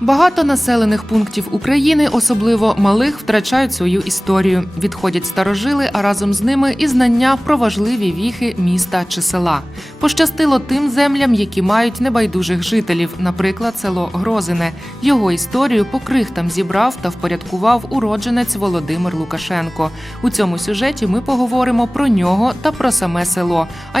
Багато населених пунктів України, особливо малих, втрачають свою історію. Відходять старожили, а разом з ними і знання про важливі віхи міста чи села. Пощастило тим землям, які мають небайдужих жителів, наприклад, село Грозине. Його історію по крихтам зібрав та впорядкував уродженець Володимир Лукашенко. У цьому сюжеті ми поговоримо про нього та про саме село. А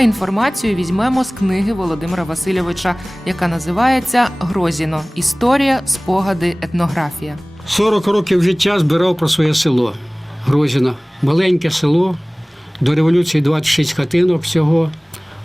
інформацію візьмемо з книги Володимира Васильовича, яка називається Грозіно. Історія, спогади, етнографія. 40 років життя збирав про своє село Грозіно. Маленьке село, до революції 26 хатинок всього.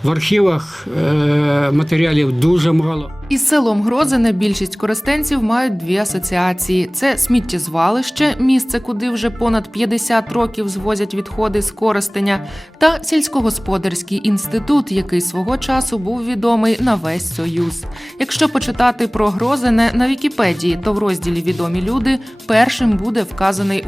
В архівах е, матеріалів дуже мало. Із селом Грозине більшість користенців мають дві асоціації: це сміттєзвалище, місце, куди вже понад 50 років звозять відходи з користення, та сільськогосподарський інститут, який свого часу був відомий на весь союз. Якщо почитати про Грозине на Вікіпедії, то в розділі Відомі люди першим буде вказаний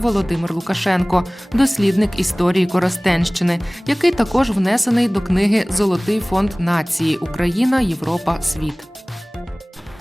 Володимир Лукашенко, дослідник історії Коростенщини, який також внесений до книги Золотий фонд нації Україна, Європа, світ.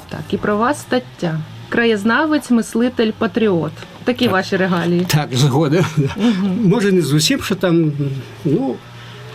Так, і про вас стаття. Краєзнавець, мислитель, патріот. Такі Так. ваші регалії. Так, згода. Може, не з усім, що там, ну,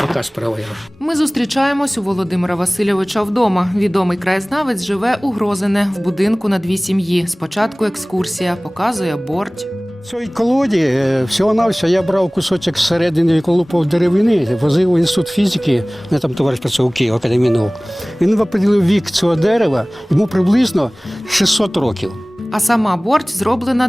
Така справа. я. Ми зустрічаємось у Володимира Васильовича вдома. Відомий краєзнавець живе у Грозине в будинку на дві сім'ї. Спочатку екскурсія, показує борть. В цій колоді е, всього-навсього я брав кусочок зсередини колупав деревини, возив в інститут фізики, мене там товариш працював у Києві, Академії наук. Він определив вік цього дерева, йому приблизно 600 років. А сама борть зроблена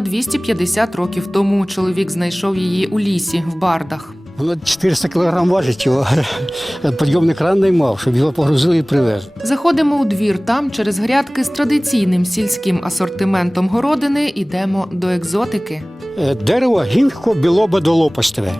250 років тому. Чоловік знайшов її у лісі в бардах. Воно 400 кг важить його. Підйомний кран не мав, щоб його погрузили і привезли. Заходимо у двір. Там через грядки з традиційним сільським асортиментом городини йдемо до екзотики. Е, Дерево гінко білоба долопастеве.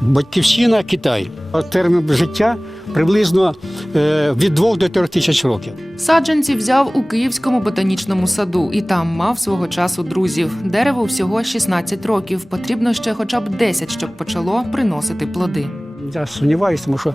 Батьківщина Китай. Термін життя приблизно е, від 2 до 3 тисяч років. Саджанці взяв у Київському ботанічному саду і там мав свого часу друзів. Дереву всього 16 років. Потрібно ще хоча б 10, щоб почало приносити плоди. Я сумніваюся, тому що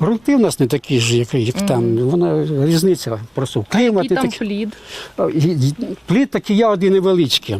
грунти в нас не такі ж, як, як там. Вона різниця просто в кліматі. такі- плід. І- і- Плід такий я один невеличкий.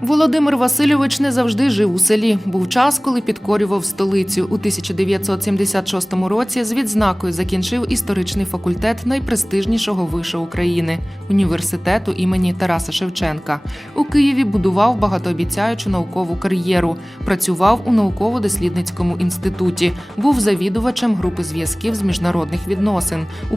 Володимир Васильович не завжди жив у селі. Був час, коли підкорював столицю. У 1976 році з відзнакою закінчив історичний факультет найпрестижнішого вишу України університету імені Тараса Шевченка. У Києві будував багатообіцяючу наукову кар'єру. Працював у науково-дослідницькому інституті. Був завідувачем групи зв'язків з міжнародних відносин. У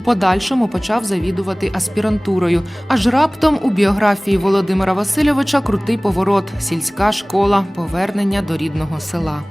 подальшому почав завідувати аспірантурою. Аж раптом у біографії Володимира Васильовича крутий поворот: сільська школа, повернення до рідного села.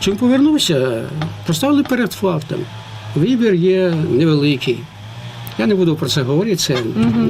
Чим повернувся, поставили перед фактом. Вибір є невеликий. Я не буду про це говорити, це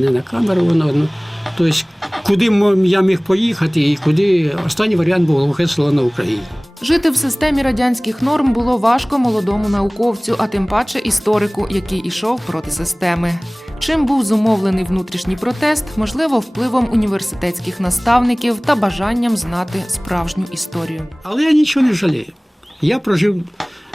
не на камеру воно. Тобто, куди я міг поїхати і куди останній варіант був глухе село на Україні. Жити в системі радянських норм було важко молодому науковцю, а тим паче історику, який ішов проти системи. Чим був зумовлений внутрішній протест, можливо, впливом університетських наставників та бажанням знати справжню історію. Але я нічого не жалію. Я прожив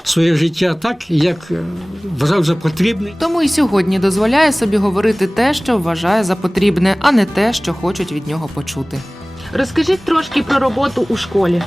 своє життя так, як е, вважав за потрібне. Тому і сьогодні дозволяє собі говорити те, що вважає за потрібне, а не те, що хочуть від нього почути. Розкажіть трошки про роботу у школі.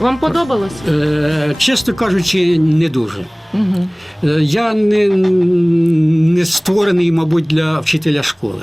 Вам подобалось? Е, чесно кажучи, не дуже. Угу. Е, Я не, не створений, мабуть, для вчителя школи.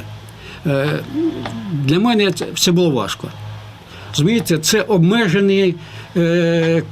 Е, Для мене це все було важко. Розумієте, це обмежений е,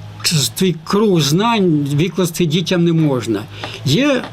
твій круг знань викласти дітям не можна. Є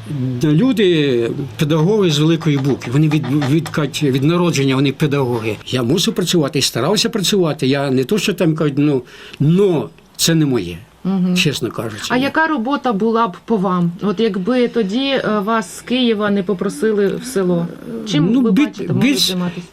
люди, педагоги з великої букви. Вони від, від, кать- від народження вони педагоги. Я мусив працювати і старався працювати. Я не то, що там кажуть, ну, но це не моє, Угу. чесно кажучи. А яка робота була б по вам? От якби тоді е, вас з Києва не попросили в село, чим Ну, ви бачите, могли займатися?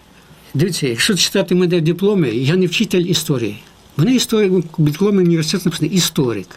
Дивіться, якщо читати мене дипломи, я не вчитель історії. Вони історик, дипломи університету написано історик.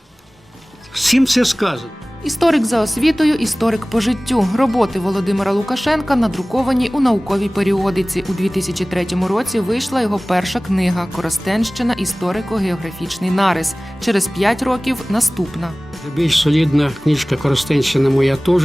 Всім все сказано. Історик за освітою, історик по життю. Роботи Володимира Лукашенка надруковані у науковій періодиці. У 2003 році вийшла його перша книга Коростенщина історико-географічний нарис. Через п'ять років наступна. Більш солідна книжка Коростенщина моя теж.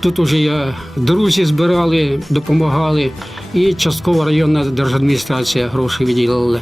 Тут уже я друзі збирали, допомагали, і частково районна держадміністрація гроші виділила.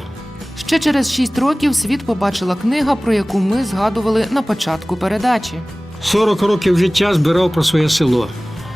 Ще через шість років світ побачила книга, про яку ми згадували на початку передачі. 40 років життя збирав про своє село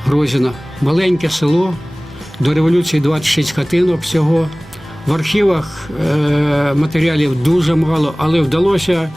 Грозіно. Маленьке село, до революції 26 хатинок всього. В архівах е, матеріалів дуже мало, але вдалося,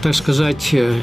так сказати, е,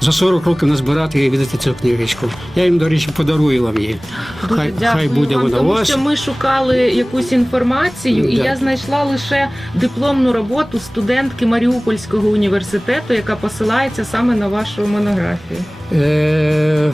за 40 років назбирати і видати цю книжечку. Я їм, до речі, подарую вам її. Хай, хай буде вам, вона у вас. що ми шукали якусь інформацію, і Да. я знайшла лише дипломну роботу студентки Маріупольського університету, яка посилається саме на вашу монографію. Е,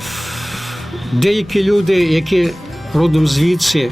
деякі люди, які родом звідси,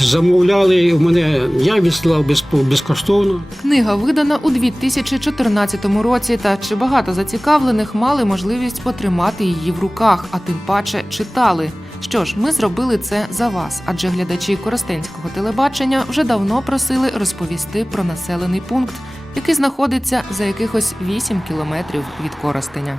замовляли у мене, я відслав без, безкоштовно. Книга видана у 2014 році, та чи багато зацікавлених мали можливість потримати її в руках, а тим паче читали. Що ж, ми зробили це за вас, адже глядачі Коростенського телебачення вже давно просили розповісти про населений пункт, який знаходиться за якихось 8 кілометрів від Коростеня.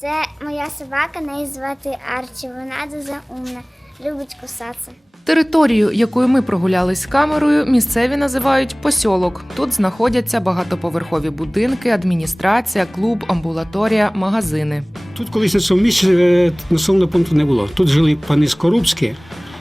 Це моя собака, неї звати Арчі. Вона дуже умна, любить кусатися. Територію, якою ми прогулялись з камерою, місцеві називають посьолок. Тут знаходяться багатоповерхові будинки, адміністрація, клуб, амбулаторія, магазини. Тут колись на цьому місці е, населеного пункту не було. Тут жили пани Скорубські,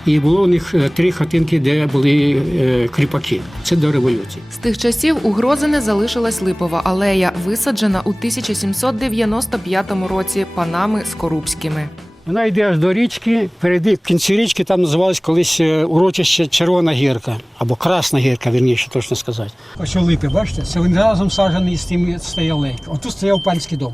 і було у них е, три хатинки, де були е, кріпаки. Це до революції. З тих часів у Грозине залишилась липова алея, висаджена у 1795 році панами Скорубськими. Вона йде аж до річки, перейди в кінці річки, там називалось колись е, урочище Червона гірка або Красна гірка, вірніше точно сказати. Ось липи, бачите, це він разом саджений з тим стояв лейка. Отут стояв панський дом.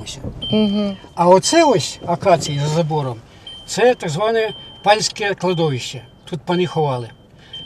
ось. Угу. А оце ось акації за забором, це так зване панське кладовище. Тут пани ховали.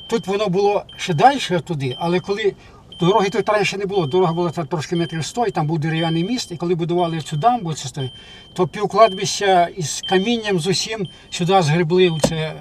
Тут воно було ще далі туди, але коли дороги тут раніше не було, дорога була там трошки метрів 100, і там був дерев'яний міст, і коли будували цю дамбу, це стоїть, то півкладбища із камінням з усім сюди згребли у це.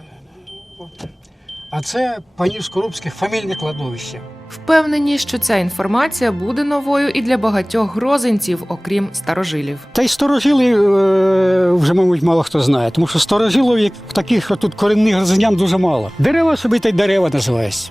А це панів Скорубських фамільне кладовище. Впевнені, що ця інформація буде новою і для багатьох грозинців, окрім старожилів. Та й сторожили е, вже, мабуть, мало хто знає, тому що сторожилів, як таких тут корінних грозинян дуже мало. Дерева собі та й дерева називається.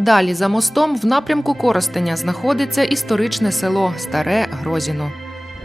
Далі за мостом в напрямку Коростеня знаходиться історичне село Старе Грозіно.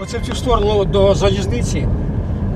Оце в цю сторону до залізниці.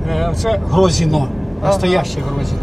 е, Це Грозіно, настояще Грозіно.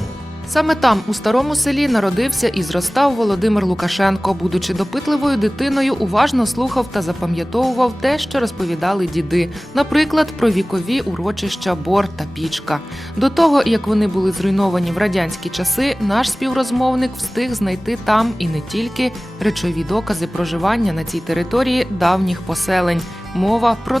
Саме там, у старому селі, народився і зростав Володимир Лукашенко. Будучи допитливою дитиною, уважно слухав та запам'ятовував те, що розповідали діди, наприклад, про вікові урочища Бор та Пічка. До того, як вони були зруйновані в радянські часи, наш співрозмовник встиг знайти там і не тільки речові докази проживання на цій території давніх поселень. Мова про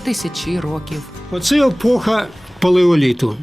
тисячі років. Оце епоха палеоліту.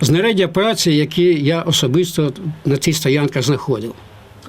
Знаряддя праці, які я особисто на цих стоянках знаходив.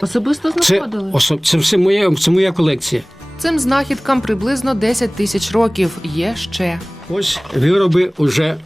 Особисто Це, осо- це все моє, це моя колекція. Цим знахідкам приблизно 10 тисяч років. Є ще. Ось вироби вже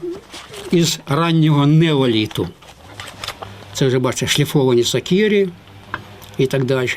із раннього неоліту. Це вже бачите, шліфовані сокири і так далі.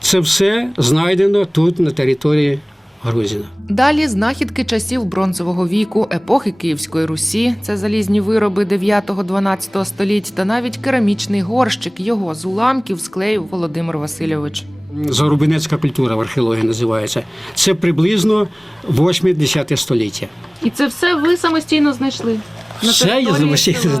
Це все знайдено тут, на території Грузіна. Далі знахідки часів бронзового віку, епохи Київської Русі, це залізні вироби 9-12 століть, та навіть керамічний горщик. Його з уламків склеїв Володимир Васильович. Зарубинецька культура в археології називається. Це приблизно 8-10 століття. І це все ви самостійно знайшли. На Все є території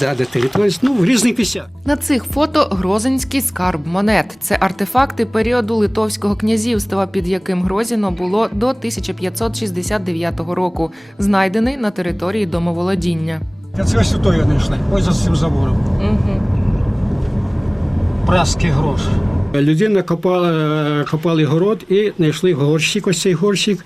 да, до території, ну, в різних місцях. На цих фото Грозинський скарб монет. Це артефакти періоду Литовського князівства, під яким Грозіно було до 1569 року, знайдений на території домоволодіння. Це ось тут його знайшли, ось за цим забором. Угу. Праски грош. Людина копала, копали город і знайшли горщик, ось цей горщик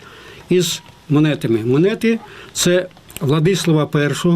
із монетами. Монети це Владислава І,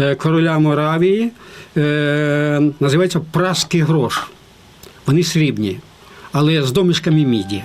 е, короля Моравії, е, називається праски грош. Вони срібні, але з домішками міді.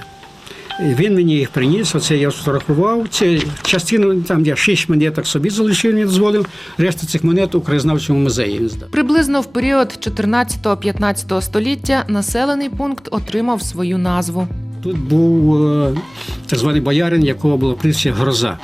Він мені їх приніс, оце я сфотографував. Це частину, там я шість монеток собі залишив, не дозволив. Решта цих монет у краєзнавчому музеї він здав. Приблизно в період 14-15 століття населений пункт отримав свою назву. Тут був е, так званий боярин, якого було прізвище Гроза.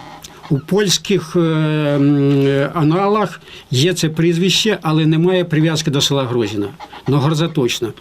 У польських е, аналах є це прізвище, але немає прив'язки до села Грозіна. Но Гроза точно.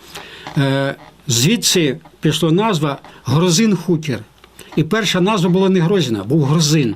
Е, звідси пішла назва Грозин Хутір. І перша назва була не Грозіна, був Грозин.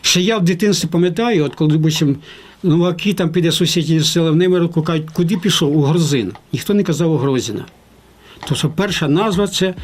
Ще я в дитинстві пам'ятаю, от коли допустим, новаки там піде сусідні села в Немироку, кажуть, куди пішов? У Грозин. Ніхто не казав у Грозіна. Тобто перша назва це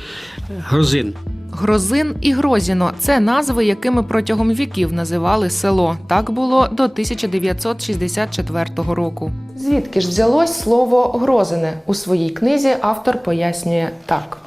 Грозин. Грозин і Грозіно це назви, якими протягом віків називали село. Так було до 1964 року. Звідки ж взялось слово грозине? У своїй книзі автор пояснює так.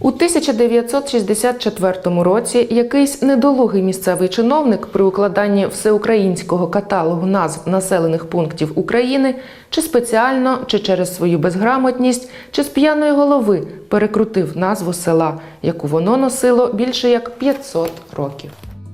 У 1964 році якийсь недолугий місцевий чиновник при укладанні всеукраїнського каталогу назв населених пунктів України чи спеціально, чи через свою безграмотність, чи з п'яної голови перекрутив назву села, яку воно носило більше як 500 років.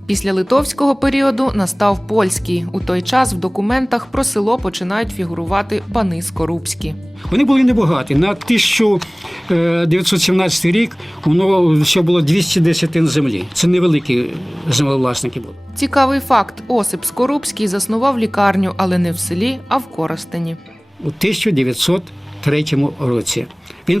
Після литовського періоду настав польський. У той час в документах про село починають фігурувати пани Скорубські. Вони були небагаті. На 1917 рік воно ще було 200 десятин землі. Це невеликі землевласники були. Цікавий факт: Осип Скорубський заснував лікарню, але не в селі, а в Коростені. У 1903 році він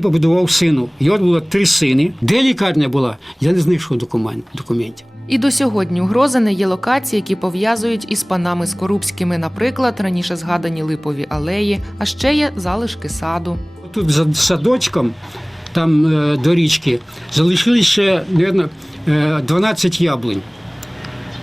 побудував сину. Його було три сини. Де лікарня була? Я не знайшов документ- документів. І до сьогодні у Грозине є локації, які пов'язують із панами Скорубськими, наприклад, раніше згадані липові алеї, а ще є залишки саду. Тут за садочком, там е, до річки, залишилось ще, мабуть, 12 яблунь.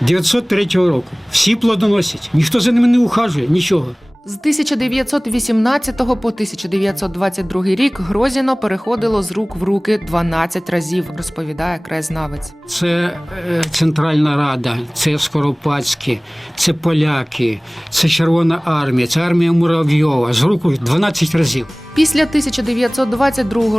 903 року. Всі плодоносять. Ніхто за ними не ухажує, нічого. З 1918 по 1922 рік Грозіно переходило з рук в руки 12 разів, розповідає краєзнавець. Це е, Центральна Рада, це Скоропадські, це поляки, це Червона армія, це армія Муравйова. З руку 12 разів. Після 1922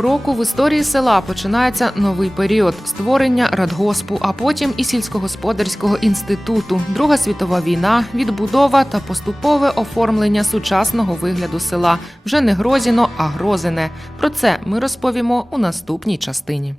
року в історії села починається новий період створення радгоспу, а потім і сільськогосподарського інституту, Друга світова війна, відбудова та поступове оформлення сучасного вигляду села вже не Грозіно, а Грозине. Про це ми розповімо у наступній частині.